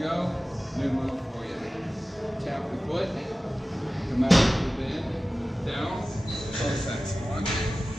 go. New move for you. Tap the foot. Come out of the bend. Down. Cossack One.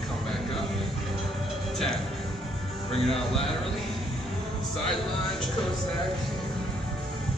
Come back up. Tap. Bring it out laterally. Side lunge, Cossack.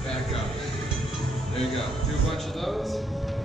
Back up. There you go. Do a bunch of those.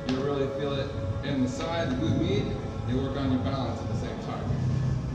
You'll really feel it in the side, the glute med. You work on your balance at the same time.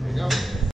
There you go.